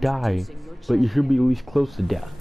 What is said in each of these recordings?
die, but you should be at least close to death.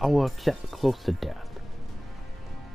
I will accept close to death.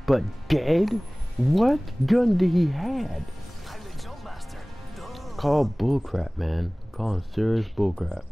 But dead? What gun did he had? I'm the jump master. Duh. Call bullcrap, man. Calling serious bullcrap.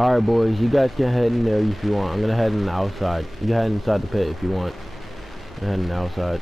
Alright boys, you guys can head in there if you want. I'm gonna head in the outside. You can head inside the pit if you want. I'm heading the outside.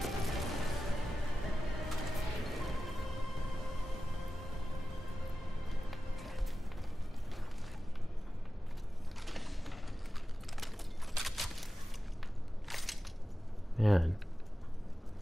Man,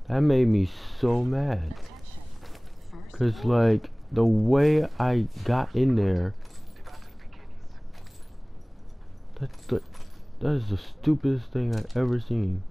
that made me so mad. Cause like, the way I got in there that's the that is the stupidest thing I've ever seen.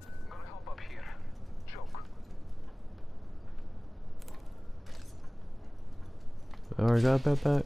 I already got that back?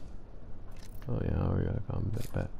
Oh yeah, I already got combat back.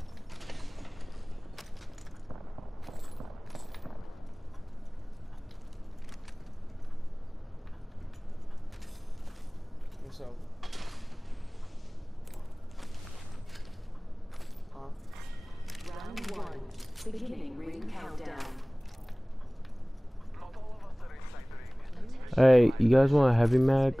Hey, you guys want a heavy mag?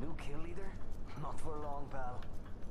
New kill leader? Not for long, pal.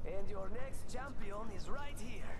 And your next champion is right here.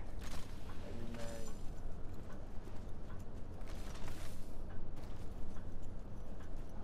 Heavy mag.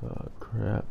Oh crap.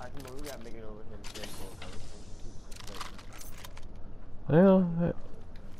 I can we gotta make it over here Hang on,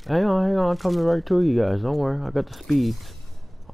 hang on, hang on, I'm coming right to you guys. Don't worry, I got the speeds.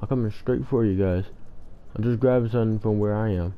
I'm coming straight for you guys. I'm just grabbing something from where I am.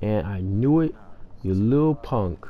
And I knew it, you little punk.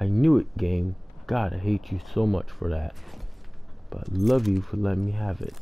I knew it, game. God, I hate you so much for that. But I love you for letting me have it.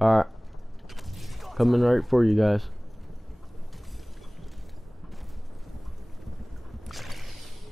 Alright. Coming right for you guys.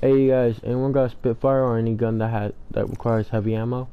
Hey you guys, anyone got a Spitfire or any gun that had that requires heavy ammo?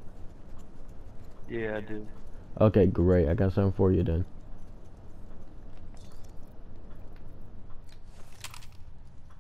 Yeah, I do. Okay, great. I got something for you then.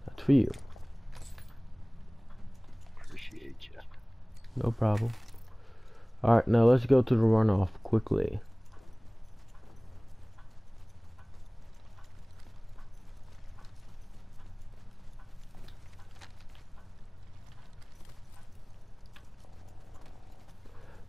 That's for you. Appreciate you. No problem. Alright, now let's go to the runoff quickly.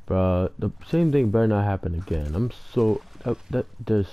Bruh, the same thing better not happen again. I'm so that that this.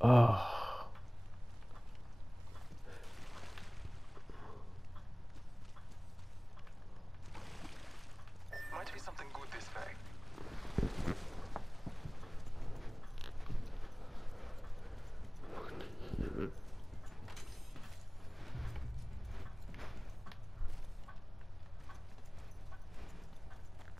Oh.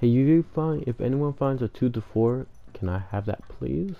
Hey, you find if anyone finds a two to four, can I have that please?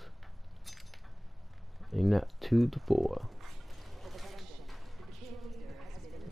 And that two to four.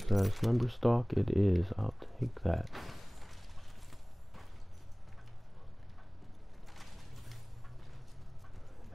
That's number stock. It is. I'll take that.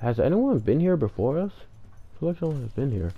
Has anyone been here before us? I feel like someone has been here.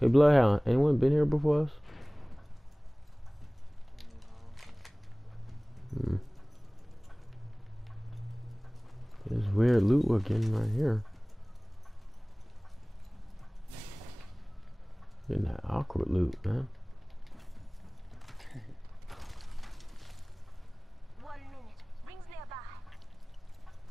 Hey, Bloodhound, anyone been here before us? Hmm. There's weird loot we're getting right here. Getting that awkward loot, man.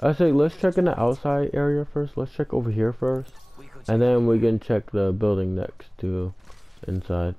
I say let's check in the outside area first. Let's check over here first, and then we can check the building next to inside.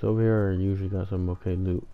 So over here, I usually got some okay loot.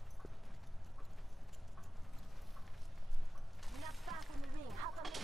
Not far from the ring. Hop on it.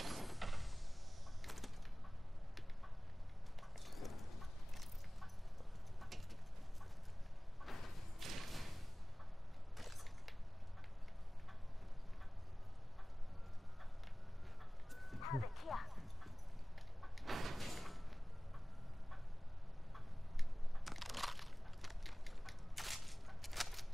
Have it here.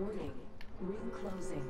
Warning. Ring closing.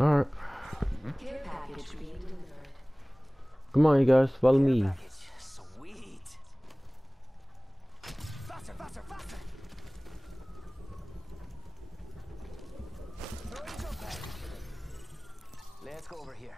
Alright. Care package being delivered. Come on, you guys. Follow me. Faster, faster, faster. Throw your jump pad. Let's go over here.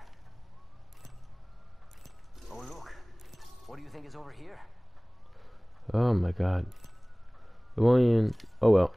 Oh look. What do you think is over here? Oh my god. The one in. Oh well.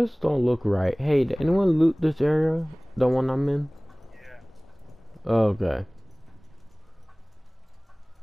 This don't look right. Hey, did anyone loot this area? The one I'm in? Yeah. Oh, okay.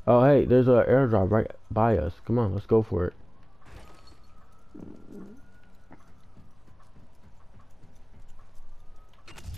Oh, hey, there's a airdrop right by us. Come on, let's go for it.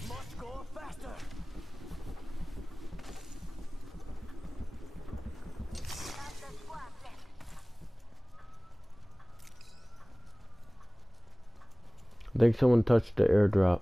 Must go faster. Not the squad left. I think someone touched the airdrop.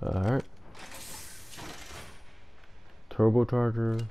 Alright. Turbocharger.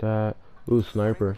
That. Ooh, sniper.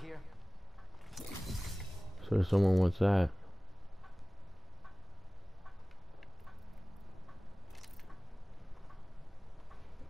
So someone wants that.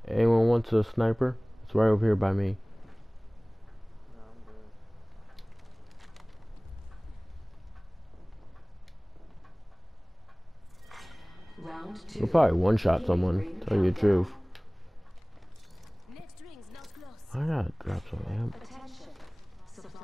Anyone wants a sniper? It's right over here by me. No, I'm. Round two. We'll probably one shot someone, tell you the truth. Next ring's not close. I gotta drop some amp. Supply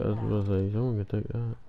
I was say, someone can take that.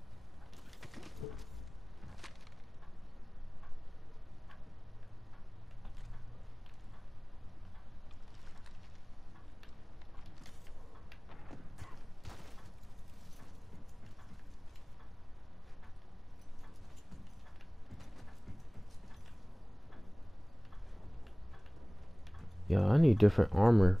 Yeah, I need different armor.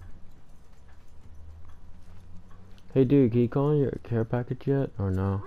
Hey dude, can you call in your care package yet? Or no?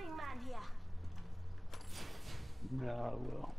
No, I will.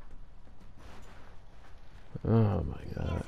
Oh my god.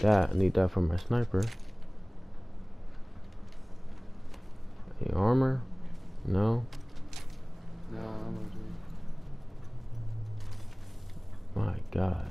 That, I need that for my sniper. Any armor? No? No, My god.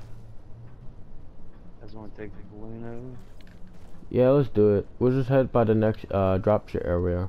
Guys wanna take the balloon over? Yeah, let's do it. We'll just head by the next uh dropship area.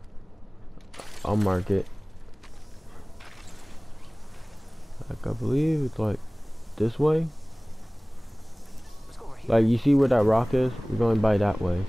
I'll mark it. Like I believe it's like this way. Like, you see where that rock is? We're going by that way.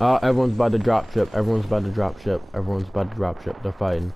Uh, everyone's by the drop ship. Everyone's by the drop ship. Everyone's by the drop ship. They're fighting.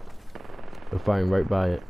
They're fighting right by it.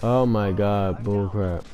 Oh my god, bullcrap.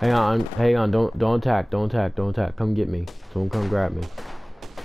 Hang on, hang on, don't don't attack, don't attack, don't attack. Come get me. Someone come grab me.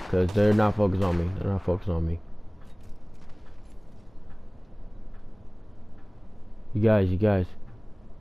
Cause they're not focused on me. They're not focused on me. You guys, you guys.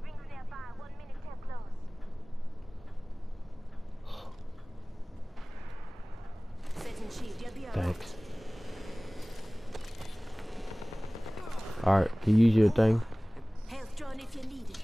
Rings nearby. One minute till close. Setting shield, you'll be alright. Thanks. Alright, can you use your thing? Health drone if you need it.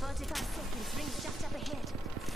45 seconds, rings just up ahead.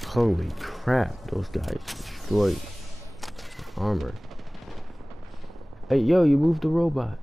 Holy crap, those guys destroyed armor. Hey, yo, you moved the robot.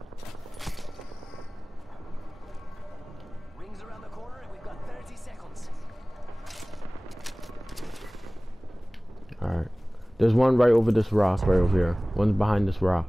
Rings around the corner and we've got 30 seconds. Alright. There's one right over this rock, right over here. One's behind this rock.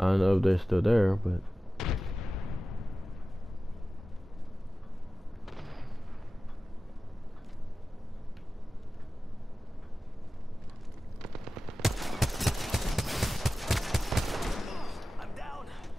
I don't know if they're still there, but...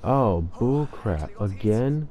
Oh. Again?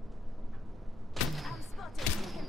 Spotted. Taking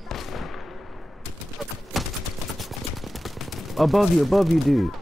fire. Above you, above you, dude.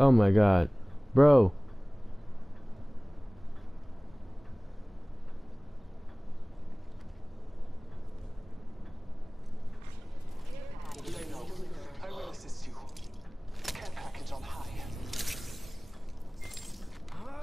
Oh my god. Bro.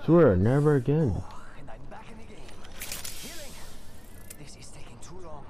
Swear, never again. And I'm back in the game. Healing. This is taking too long.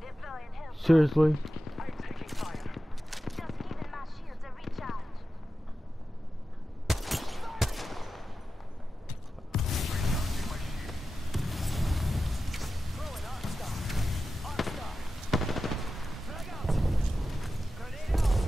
Deploying help. Seriously? I'm taking fire. Just giving my shields a recharge. Throwing arc star. Arc star. Frag out. Grenade out.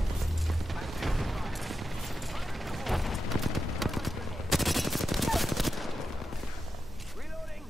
Reloading.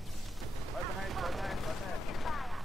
Right behind, right behind, right behind. Taking fire.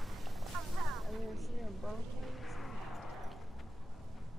I'm down. I didn't see him, bro. I didn't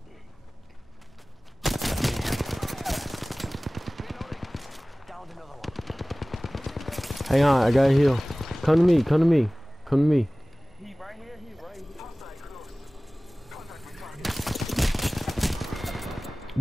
see him. Reloading. Downed another one. Hang on, I gotta heal. Come to me, come to me. Come to me.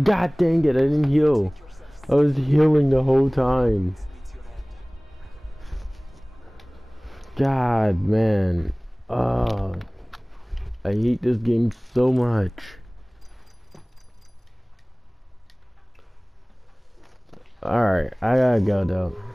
God dang it, I didn't heal. I was healing the whole time. God, man. Oh, I hate this game so much. Alright, I gotta go though.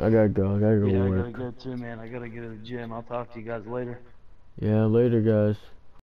I gotta go, I gotta go Yeah, I gotta go too, man. I gotta get to the gym. I'll talk to you guys later. Yeah, later guys.